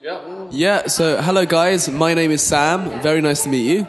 Yeah, Yeah, so hello guys, my name is Sam. Very nice to meet you.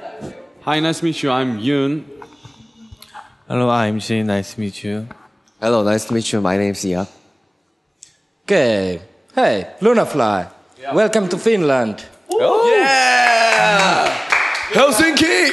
Hi, nice to meet you. I'm Yoon. Hello, I'm Shin. Nice to meet you. Hello, nice to meet you. My name's Ia. Okay. Hey, Lunafly. Welcome to Finland. Yeah! Helsinki!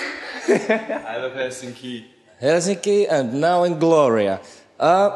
I love Helsinki. Helsinki and now in Gloria. Uh,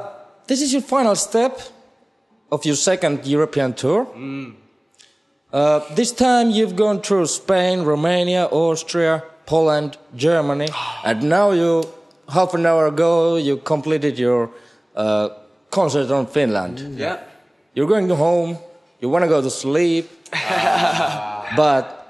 this is your final step of your second European tour. Uh, this time you've gone through Spain, Romania, Austria, Poland, Germany, and now you, half an hour ago, you completed your uh, concert on Finland. Mm. Yeah. You're going home, you want to go to sleep, but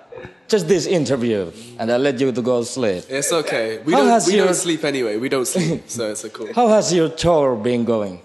just this interview, and I let you to go to sleep. It's okay. We, don't, we your... don't sleep anyway. We don't sleep, so it's a cool. How has your tour been going?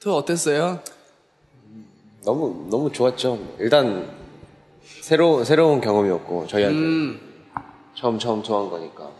どうですよ 너무 너무 좋았죠. 일단 새로 새로운 경험이었고 저희한테 처음 처음 좋아한 거니까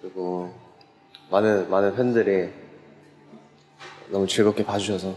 그리고 많은 많은 팬들이 너무 즐겁게 봐주셔서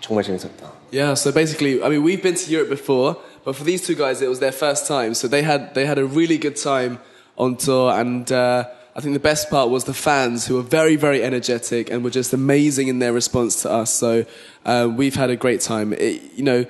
정말 재밌었다. Yeah, so basically, I mean, we've been to Europe before, but for these two guys, it was their first time. So they had they had a really good time on tour, and uh, I think the best part was the fans who were very, very energetic and were just amazing in their response to us. So uh, we've had a great time. It, you know,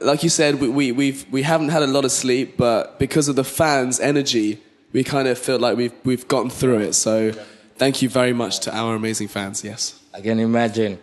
like you said, we, we, we've, we haven't had a lot of sleep, but because of the fans' energy, we kind of feel like we've, we've gotten through it. So thank you very much to our amazing fans, yes. I can imagine.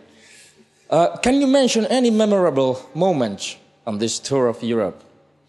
Uh, can you mention any memorable moments on this tour of Europe?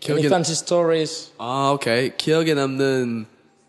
Any fancy stories? Ah, okay. Kjolgenamnen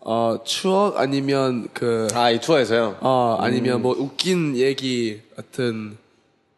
어, 추억 아니면 그 아 이 투어에서요. 어, 아니면 뭐 웃긴 얘기 같은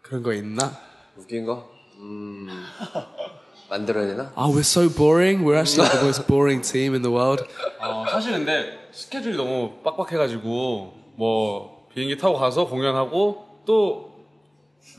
그런 거 있나? 웃긴 거 음, 만들어야 되나? 아, we're so boring. We're actually the most boring team in the world. 어, 사실 근데 스케줄이 너무 빡빡해가지고 뭐 비행기 타고 가서 공연하고 또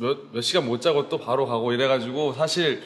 몇 몇 시간 못 자고 또 바로 가고 이래가지고 사실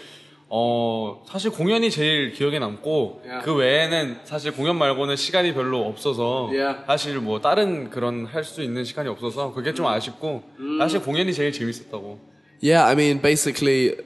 어 사실 공연이 제일 기억에 남고 Yeah. 그 외에는 사실 공연 말고는 시간이 별로 없어서 Yeah. 사실 뭐 다른 그런 할 수 있는 시간이 없어서 그게 좀 아쉽고 사실 공연이 제일 재밌었다고. Yeah, I mean, basically,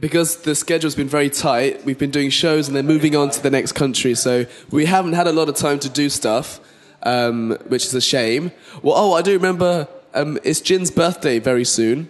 because the schedule's been very tight, we've been doing shows and then moving on to the next country. So we haven't had a lot of time to do stuff, um, which is a shame. Well, oh, I do remember um, it's Jin's birthday very soon.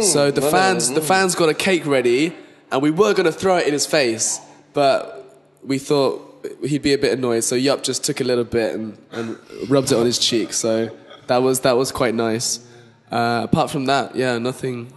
so the fans, the fans got a cake ready, and we were going to throw it in his face, but we thought he'd be a bit annoyed. So Yup just took a little bit and, and rubbed it on his cheek. So that was that was quite nice. Uh, apart from that, yeah, nothing.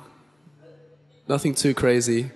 Nothing too crazy.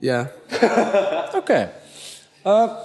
Yeah. Okay. Uh,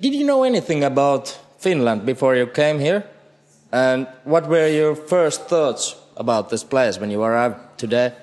did you know anything about Finland before you came here? And what were your first thoughts about this place when you arrived today?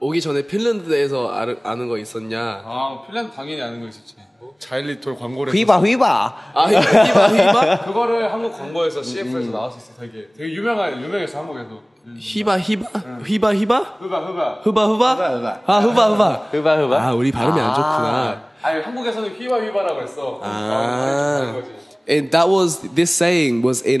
오기 전에 핀란드 대해서 아는, 아는 거 있었냐? 아 핀란드 당연히 아는 거 있었지. 자일리톨 광고를 휘바 휘바. 아, 히바, 히바? 그거를 한국 광고에서 CF에서 나왔었어 되게 되게 유명한 유명했어 한국에서 히바, 히바? 휘바, 히바? 흐바 흐바 후바, 후바? 아, 후바, 후바. 흐바 흐바. 아, 우리 발음이 안 좋구나. 아니 한국에서는 휘바 휘바라고 했어 아. 아 거지 And that was, this saying was in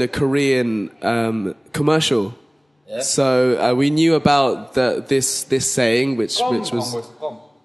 a Korean um, commercial. So uh, we knew about the, this this saying, which gum, which was it's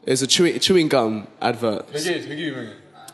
it was a chewing chewing gum advert.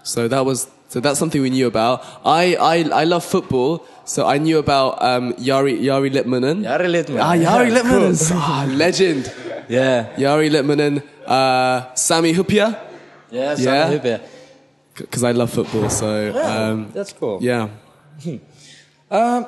So that was so that's something we knew about. I I, I love football, so I knew about um, Jari Jari Litmanen. Jari Litmanen. Ah, Jari yeah, Litmanen. Cool. Ah, legend. yeah. Jari Litmanen. Uh, Sami Hyypiä. Yeah, Sami yeah. Hyypiä. Because I love football, so yeah, um, that's cool. Yeah. Hmm. um,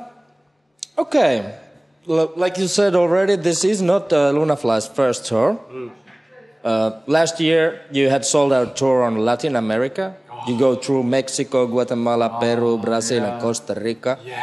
okay. Like you said already, this is not uh, Lunafly's first tour. Uh, last year, you had sold out tour on Latin America. You go through Mexico, Guatemala, Peru, Brazil, and Costa Rica. Yeah.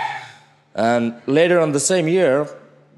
And later on the same year,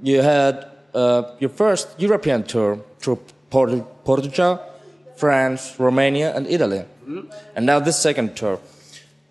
you had uh, your first European tour through Port- Portugal, France, Romania, and Italy. And now this second tour.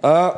Uh,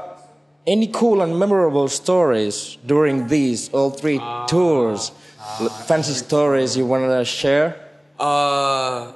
any cool and memorable stories during these all three tours? L- Fancy stories you want to share? 아,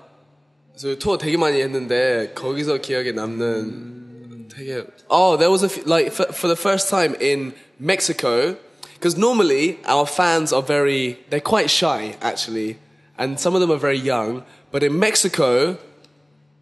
저 투어 되게 많이 했는데 거기서 기억에 남는 되게 oh there was a few, like for, for the first time in Mexico because normally our fans are very they're quite shy actually and some of them are very young. But in Mexico,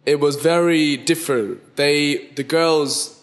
it was very different. They, the girls,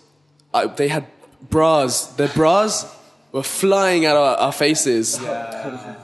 uh, they had bras. The bras were flying out our, our faces.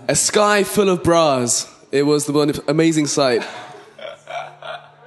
A sky full of bras. It was the one amazing sight.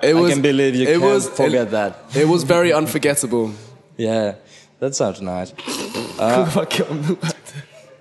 It I can believe you it can't was, forget it, that. It was very unforgettable. Yeah, that sounds nice.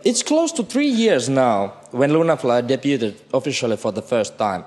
It's close to three years now when Lunafly debuted officially for the first time.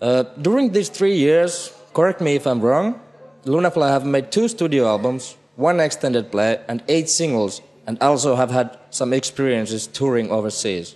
Uh, during these three years, correct me if I'm wrong, Lunafly have made two studio albums, one extended play, and eight singles, and also have had some experiences touring overseas.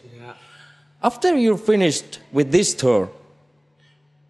After you're finished with this tour,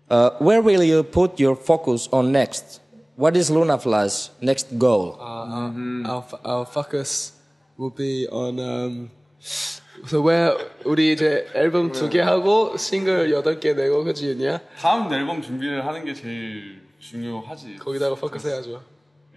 uh, where will you put your focus on next? What is Lunafly's next goal? Our, f- our focus will be on. Um, so where 우리 이제 앨범 두 개 하고 싱글 여덟 개 내고 그지 윤이야? 다음 앨범 준비를 하는 게 제일 중요하지. 거기다가 포커스 해야죠.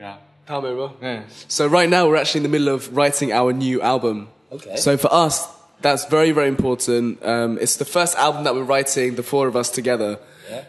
야. 다음 앨범. 네. So right now we're actually in the middle of writing our new album. Okay. So for us, that's very very important. Um, it's the first album that we're writing, the four of us together.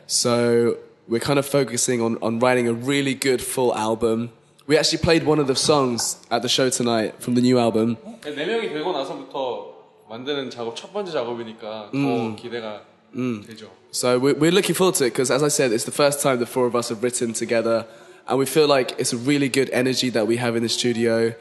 So we're kind of focusing on on writing a really good full album. We actually played one of the songs at the show tonight from the new album. 네 명이 되고 나서부터 만드는 작업 첫 번째 작업이니까 더 기대가 되죠. So we're, we're looking forward to it because, as I said, it's the first time the four of us have written together, and we feel like it's a really good energy that we have in the studio.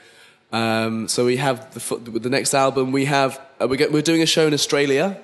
Um, so we have the, the next album. We have uh, we get, we're doing a show in Australia,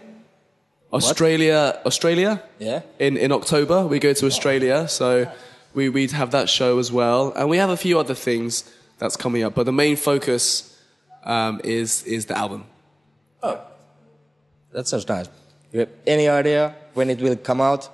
Australia, Australia. Yeah. In in October, we go to Australia, so we we have that show as well, and we have a few other things that's coming up. But the main focus um, is is the album. Oh, that sounds nice. You have any idea when it will come out?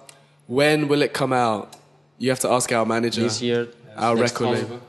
When will it come out? You have to ask our manager. This year? our record label.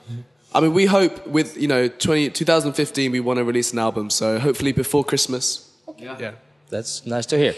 I mean, we hope with you know 20, 2015 we want to release an album, so hopefully before Christmas. Yeah. That's nice to hear.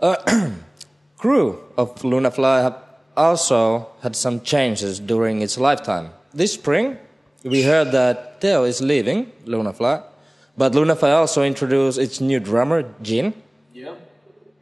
Uh, crew of Lunafly have also had some changes during its lifetime. This spring, we heard that Theo is leaving Lunafly, but Lunafly also introduced its new drummer, Jin. Yeah.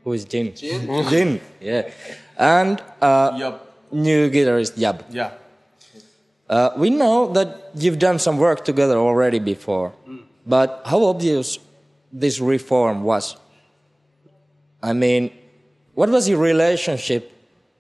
Who is Jin? Jin. Jin, yeah. And uh, Yup. New guitarist, Yab. Yeah. Uh, we know that you've done some work together already before, but how obvious this reform was? I mean, what was your relationship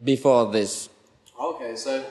before this? Okay, so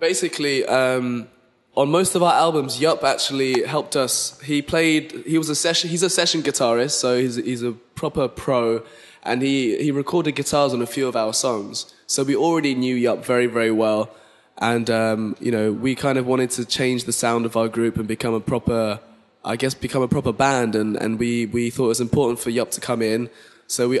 basically, um, on most of our albums, Yup actually helped us. He played. He was a session. He's a session guitarist, so he's he's a proper pro, and he he recorded guitars on a few of our songs. So we already knew Yup very very well, and um, you know we kind of wanted to change the sound of our group and become a proper. I guess become a proper band, and, and we, we thought it was important for Yup to come in. So we,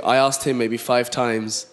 I asked him maybe five times,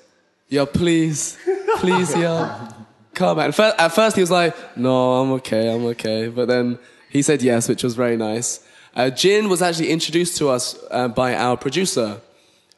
Yup, please, please, Yup, come. And at first he was like, no, I'm okay, I'm okay. But then he said yes, which was very nice. Uh, Jin was actually introduced to us uh, by our producer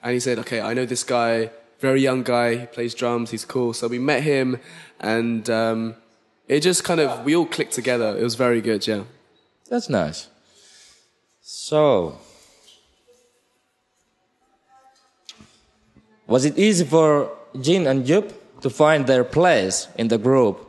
And he said, okay, I know this guy, very young guy, he plays drums, he's cool. So we met him and um, it just kind of, we all clicked together. It was very good, yeah. That's nice. So, was it easy for Jin and Yup to find their place in the group?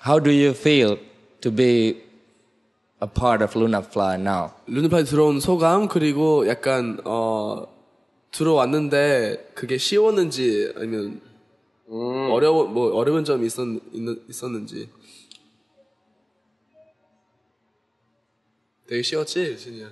How do you feel to be a part of Lunafly now? 루니파이 들어온 소감 그리고 약간 어 들어왔는데 그게 쉬웠는지 아니면 어려워 뭐 어려운 점이 있었 있는, 있었는지 되게 쉬웠지 진이야.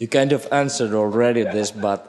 You kind of answered already this, but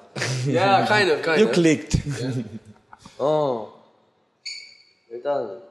Yeah, kind of, kind you of. clicked. 어 일단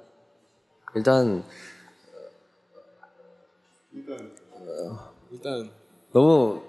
일단 일단 너무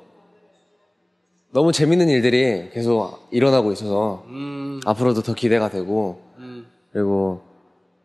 너무 재밌는 일들이 계속 일어나고 있어서 앞으로도 더 기대가 되고 그리고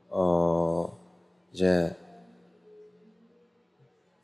어 이제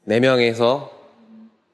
네 명에서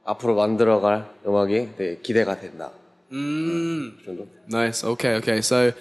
앞으로 만들어갈 음악이 되게 기대가 된다. 음. 그 정도. Nice. Okay. Okay. So,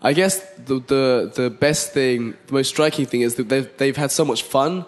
I guess the the the best thing, the most striking thing is that they've they've had so much fun.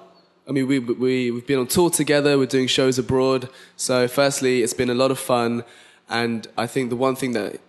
I mean, we we we've been on tour together. We're doing shows abroad. So, firstly, it's been a lot of fun, and I think the one thing that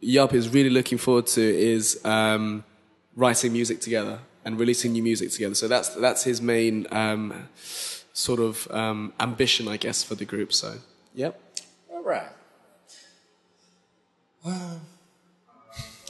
Yup is really looking forward to is um, writing music together and releasing new music together. So that's that's his main um, sort of um, ambition, I guess, for the group. So, yep. All right. Well,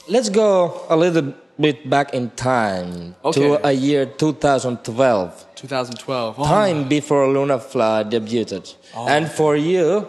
let's go a little bit back in time Okay. to a year 2012. 2012. Oh, time before Luna Fly debuted. Oh. And for you,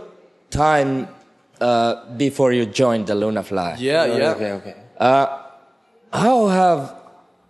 time uh, before you joined the Luna Fly. Yeah, yeah. 오케이 오케이. How have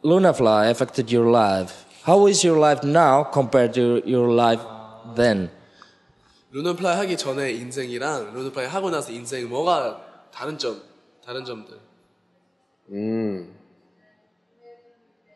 Luna Fly affected your life? How is your life now compared to your life then? 루너플라이 하기 전에 인생이랑 루너플라이 하고 나서 인생 뭐가 다른 점, 다른 점들.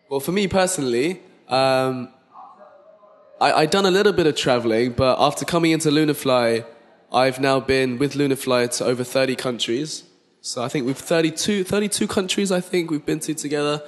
Well, for me personally, um, I I done a little bit of traveling, but after coming into Lunafly, I've now been with Lunafly to over 30 countries. So I think we've 32, 32 countries. I think we've been to together.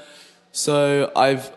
So I've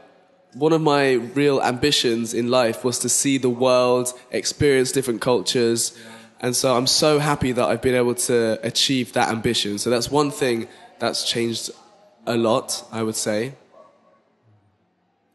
one of my real ambitions in life was to see the world, experience different cultures. And so I'm so happy that I've been able to achieve that ambition. So that's one thing that's changed a lot, I would say.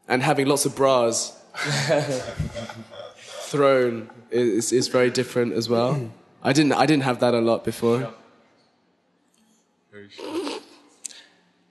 And having lots of bras thrown is, is very different as well. I didn't, I didn't have that a lot before.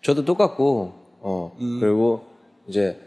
저도 똑같고, 어, 그리고 이제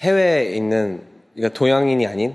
해외에 있는, 그러니까 동양인이 아닌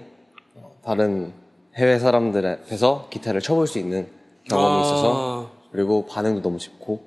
어, 다른 해외 사람들 앞에서 기타를 쳐볼 수 있는 경험이 아. 있어서, 그리고 반응도 너무 좋고,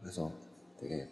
그래서 되게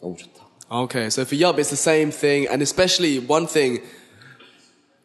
너무 좋다. Okay, so for Yub, it's the same thing, and especially one thing,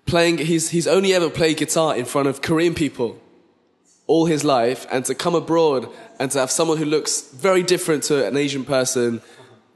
playing, he's, he's only ever played guitar in front of Korean people all his life and to come abroad and to have someone who looks very different to an Asian person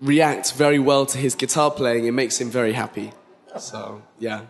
react very well to his guitar playing, it makes him very happy. So, yeah.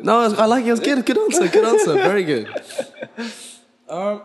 No, I like it. Good. Good answer. Good answer. Very good. Um,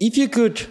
if you could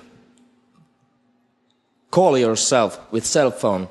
call yourself with cell phone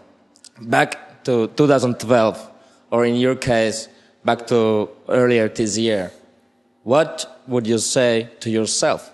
back to 2012, or in your case, back to earlier this year, what would you say to yourself?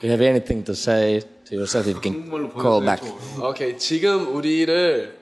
Do you have anything to say to yourself if you can call back? Okay, 지금 우리를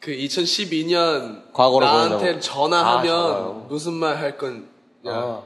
그 2012년 과거로 나한테 보내자고. 전화하면 아, 전화요? 무슨 말 할 거냐? 아,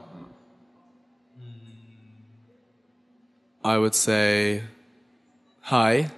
I would say, hi.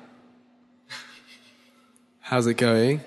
How's it going?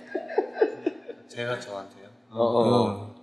제가 저한테요. 어, 어, 어.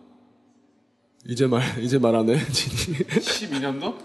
이제 말 이제 말안 해. 진이. 12년도?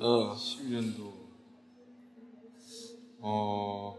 어. 12년도. 어,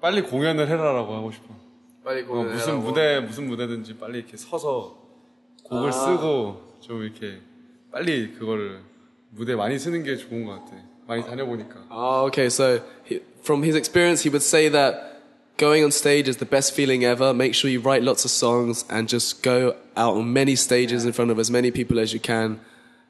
빨리 공연을 해라라고 하고 싶어. 빨리 어, 공연해. 무슨 무대, 무슨 무대든지 빨리 이렇게 서서 곡을 쓰고 좀 이렇게 빨리 그거를 무대 많이 쓰는 게 좋은 것 같아. 많이 다녀보니까. Oh, okay. So he, from his experience, he would say that going on stage is the best feeling ever. Make sure you write lots of songs and just go out on many stages in front of as many people as you can,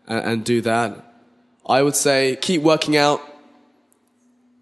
and, and do that. I would say keep working out.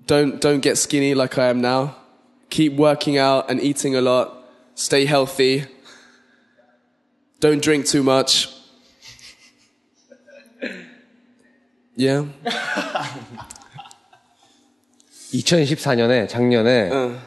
Don't don't get skinny like I am now. Keep working out and eating a lot. Stay healthy. Don't drink too much. Yeah. 2014년에, 작년에 응.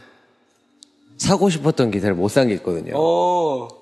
사고 싶었던 기타를 못 산 게 있거든요. Oh.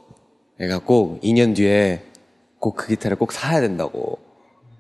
내가 꼭 2년 뒤에 꼭 그 기타를 꼭 사야 된다고.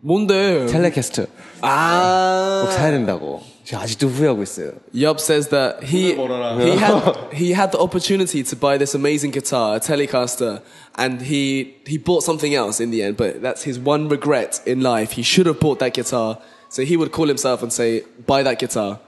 뭔데? 텔레캐스트 아. 꼭 사야 된다고. 제가 아직도 후회하고 있어요. Yup says that he he had he had the opportunity to buy this amazing guitar, a Telecaster, and he he bought something else in the end. But that's his one regret in life. He should have bought that guitar. So he would call himself and say, "Buy that guitar,"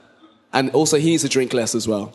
and also he needs to drink less as well.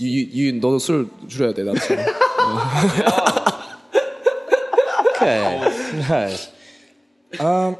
You you you 너도 술 줄여야 돼 나도. Okay, nice. Um,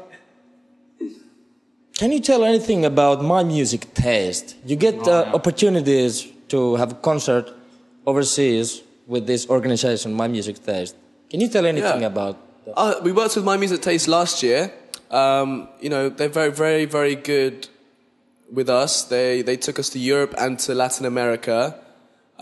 can you tell anything about my music taste? You get uh, opportunities to have a concert overseas with this organization, My Music Taste. Can you tell anything Yeah. about? that? Uh, we worked with My Music Taste last year. Um, you know, they're very, very, very good with us. They they took us to Europe and to Latin America.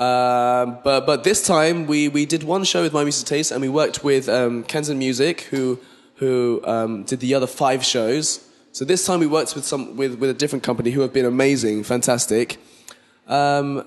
Um, but but this time we, we did one show with My Music Taste and we worked with um, Kenton Music who who um, did the other five shows. So this time we worked with some with, with a different company who have been amazing, fantastic. Um,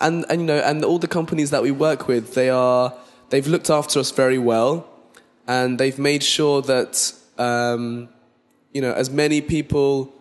and, and you know, and all the companies that we work with, they are they've looked after us very well, and they've made sure that um, you know as many people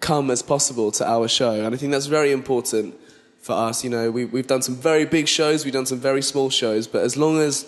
come as possible to our show, and I think that's very important for us. You know, we, we've done some very big shows, we've done some very small shows, but as long as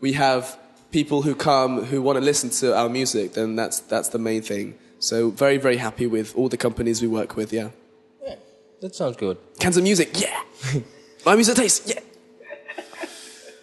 we have people who come who want to listen to our music, then that's that's the main thing. So very very happy with all the companies we work with. Yeah, yeah That sounds good. cans of music. Yeah, my music taste. Yeah.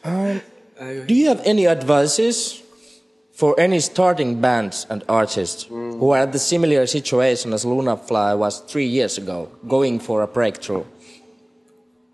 Um, do you have any advices for any starting bands and artists who are at the similar situation as Luna Fly was three years ago, going for a breakthrough?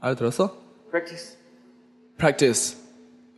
알아들었어? Practice. Practice.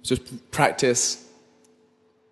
Just practice.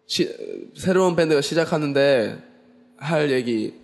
시, 새로운 밴드가 시작하는데 할 얘기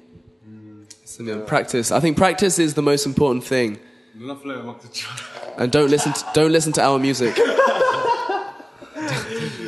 있으면 practice. I think practice is the most important thing. 누나 플레이 음악 듣지 마라. And don't listen to, don't listen to our music.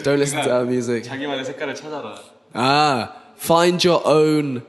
don't listen to our music. 자기만의 색깔을 찾아라. Ah, find your own.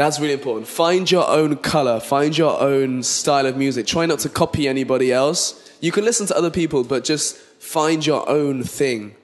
That's really important. Find your own color. Find your own style of music. Try not to copy anybody else. You can listen to other people, but just find your own thing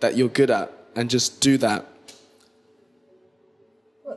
that you're good at and just do that.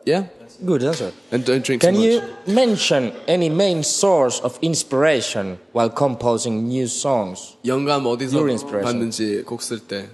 Yeah? Good answer. And don't drink Can too much. you mention any main source of inspiration while composing new songs? 영감 어디서 Your inspiration. 받는지 곡 쓸 때.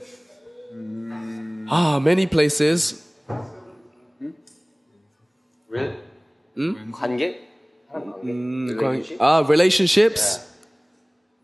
Ah, many places. Real? 관계? Ah, relationships.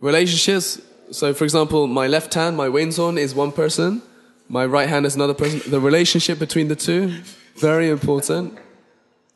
Relationships. So, for example, my left hand, my 왼손 is one person. My right hand is another person. The relationship between the two, very important.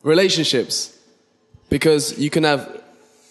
Relationships. Because you can have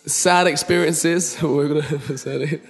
sad experiences. We're gonna have sad,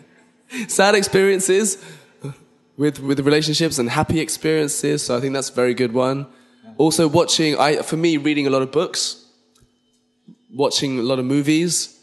sad experiences with, with relationships and happy experiences. So I think that's a very good one. Also watching, I, for me, reading a lot of books watching a lot of movies.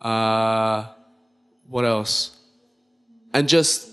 Uh, what else? And just,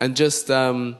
and just, um,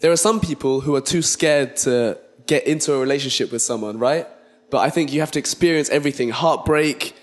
there are some people who are too scared to get into a relationship with someone, right? But I think you have to experience everything heartbreak,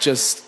just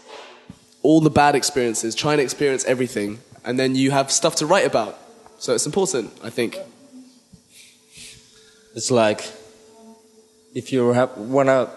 all the bad experiences, try and experience everything. And then you have stuff to write about. So it's important, I think. It's like if you have, wanna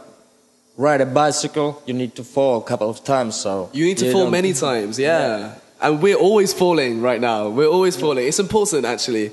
ride a bicycle, you need to fall a couple of times. So You need to fall many times, yeah. And we're always falling right now. We're always falling. It's important, actually,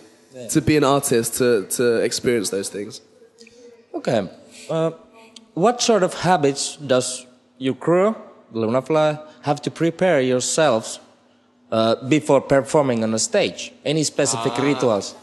to be an artist, to, to experience those things. Okay. Uh, what sort of habits does your crew, Lunafly, have to prepare yourselves uh, before performing on a stage? Any specific rituals?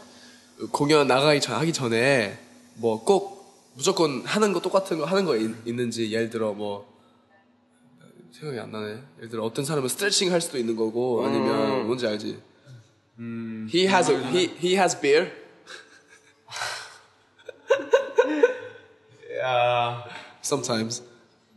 공연 나가기 전, 하기 전에 뭐 꼭 무조건 하는 거 똑같은 거 하는 거 있, 있는지 예를 들어 뭐 생각이 안 나네. 예를 들어 어떤 사람은 스트레칭 할 수도 있는 거고 아니면 뭔지 알지? He has a, he he has beer. Yeah. Sometimes.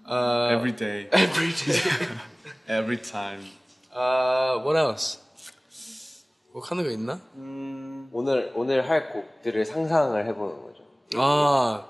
Uh, Every day. every day. Every time. Uh, what else? 뭐 하는 거 있나? 오늘 오늘 할 곡들을 상상을 해보는 거죠. Ah,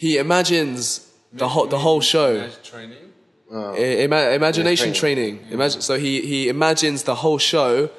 he imagines the whole the whole show. Training. I- ima- imagination Yeah, training. Imagine, so he, he imagines the whole show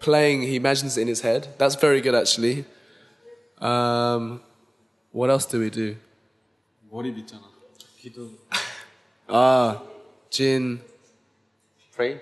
playing, he imagines it in his head. That's very good, actually. Um, what else do we do? 머리 빗잖아. 기도. Ah, Jin. Pray.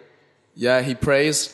Yeah, he prays,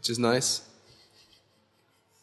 which is nice.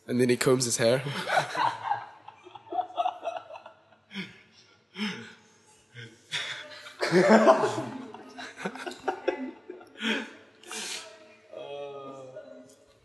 And then he combs his hair.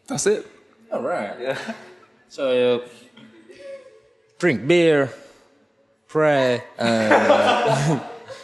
That's it. All right. Yeah. So uh, drink beer, pray, and uh,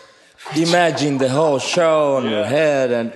imagine the whole show on your head, and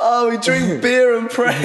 Oh, we drink beer and pray.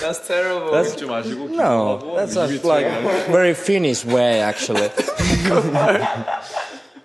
that's terrible. That's too much. No, that's a like very Finnish way actually.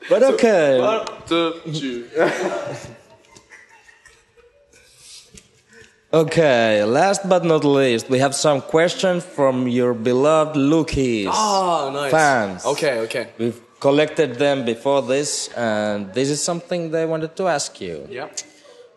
but okay. Okay, last but not least, we have some questions from your beloved Lukis oh, nice. fans. Okay, okay. We've collected them before this, and this is something they wanted to ask you. Yeah.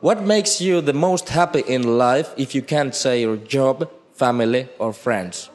What makes you the most happy in life if you can't say your job, family, or friends?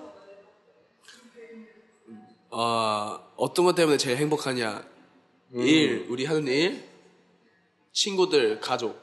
아, 어떤 것 때문에 제일 행복하냐? 일, 우리 하는 일, 친구들, 가족.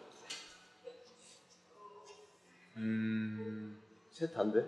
셋 단데?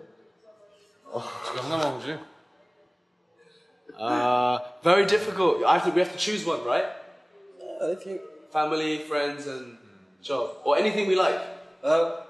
지금 하나만 보지? Uh, very difficult. I have to, we have to choose one, right? if you, Family, friends, and job, or anything we like. uh,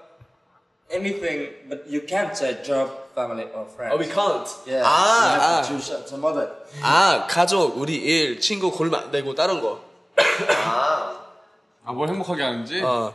anything, but you can't say job, family, or friends. Oh, we can't. Yeah. 아, you have 아. to choose some other. 아, 가족, 우리 일, 친구 고르면 안 되고 다른 거. 아, 뭘 행복하게 하는지? 어.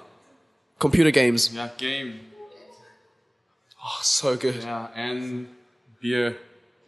Computer games. 야, 게임. Oh, so good. 야, and beer.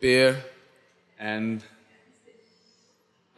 Beer and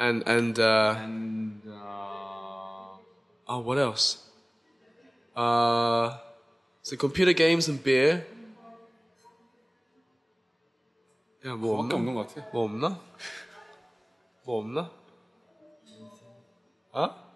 and and uh, and uh, oh, what else? Uh, so computer games and beer. 야, 뭐 그거밖에 없나? 없는 것 같아. 뭐 없나? 뭐 없나? 어?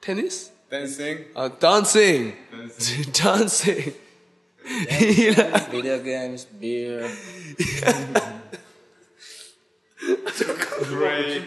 테니스? 댄싱. 아, dancing. dancing. Video games, beer. 브레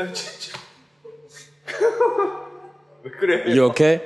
이크. else. You okay?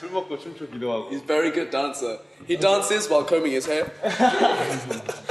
술 먹고 춤추기도 하고. He's a very good dancer. He dances while combing his hair.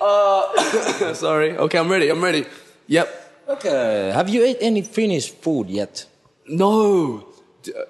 uh, sorry. Okay, I'm ready. I'm ready. Yep. Okay. Have you ate any Finnish food yet? No.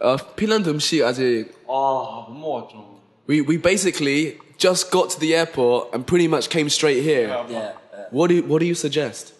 Uh, 핀란드 음식 아직. 아, 못 먹었죠. We we basically just got to the airport and pretty much came straight here. Yeah. What do you, what do you suggest?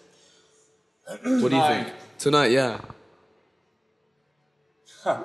What do you think? Tonight, yeah.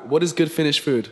What is good Finnish food?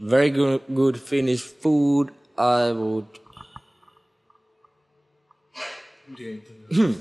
Very good, good Finnish food. I would. Hmm.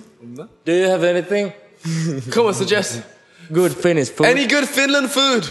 Do you have anything? Come on, suggest. Good Finnish food. Any good Finland food?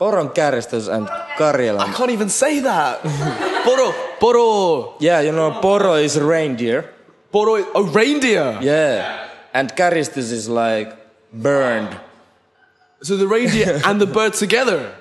Poronkäristys and Karjalan. I can't even say that. Poro, Poro. Yeah, you know, Poro is reindeer. Poro, a reindeer. Yeah, and characters is like burned. So the reindeer and the bird together.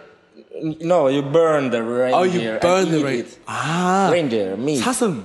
No, you burn the reindeer. Oh, you burn the reindeer. Ah, reindeer meat. 사슴.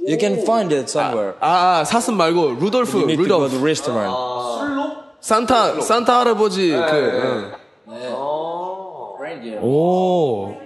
You can find it somewhere. Ah, ah, ah 아 사슴 말고 you need To go to restaurant. santa santa 할아버지 그. Reindeer. 오.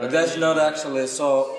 But that's not actually so.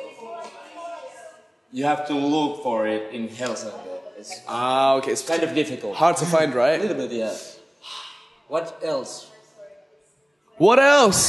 You have to look for it in Helsinki. It's Ah, okay. It's kind of difficult. hard to find, right? A little bit, yeah. What else? What else?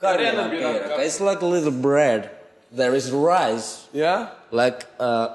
Karjalan. It's like a little bread. There is rice, Yeah. like uh,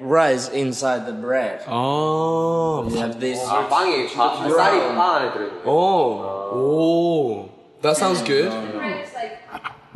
rice inside the bread. Oh. You have this. 빵이 바, 쌀이 빵 안에 들어있는 거예요. Oh. Oh. That sounds good. bread is like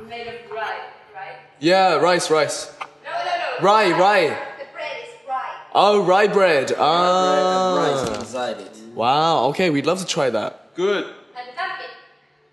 made of rye, right? Yeah, rice, rice. No, no, no. Rye, rye. The bread is rye. Oh, rye bread. Rice Ah. inside it. Wow. Okay, we'd love to try that. Good. And tampi.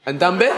And dambe?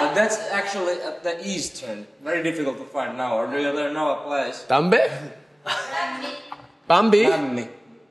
But that's actually at the eastern. Very difficult to find now. Or do you know a place? Dambe? Bambi. Bambi.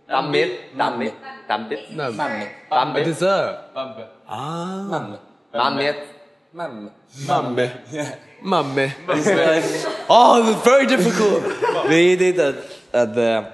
Bambi. Bambi. Bambi. Bambi. Bambi. It is a. Bambi. Ah. Bambi. Bambi. Mamme. Mamme. Mamme. oh, very difficult. we did at, at the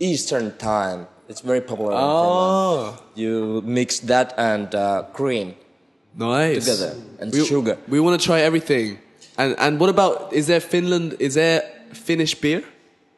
Eastern time. It's very popular oh. You mix that and uh, cream. Nice. Together and we, sugar. We want to try everything. And and what about is there Finland? Is there Finnish beer?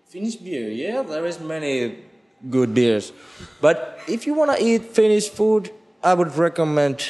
Finnish beer, yeah, there is many good beers. But if you want to eat Finnish food, I would recommend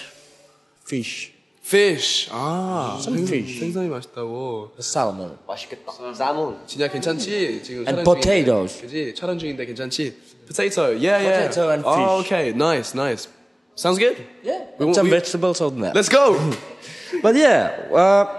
fish, Fish. 아. Some fish. 생선이 맛있다고. salmon, 맛있겠다. 쌈은. 진짜 괜찮지? 지금 and 촬영 potatoes. 중인데. 그지? 촬영 중인데 괜찮지? Potato. Yeah, yeah. Potato and Oh, fish. okay. Nice, nice. Sounds good. Yeah, We- and some we- vegetables on that. Let's go. But yeah, uh,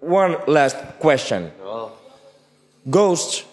one last question. Ghosts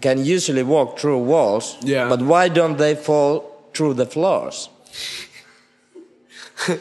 can usually walk through walls, Yeah. but why don't they fall through the floors?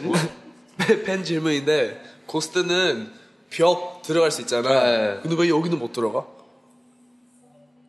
팬 질문인데 고스트는 벽 들어갈 수 있잖아. 네. 근데 왜 여기는 못 들어가?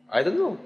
I don't know.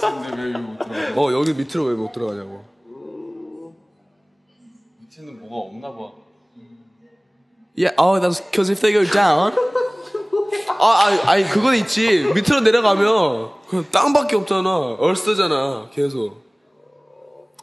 근데 왜 여기 못 들어가? 어 여기 밑으로 왜 못 들어가냐고. 밑에는 뭐가 없나 봐. Yeah, oh, that's because if they go down. 아, 아, 아니 그건 있지. 밑으로 내려가면 그냥 땅밖에 없잖아. 얼스잖아. 계속.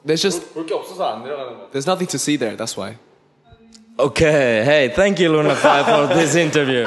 There's just 볼 게 없어서 안 내려가는 거야. there's nothing to see there. That's why. Okay, hey, thank you, Luna Five, for this interview.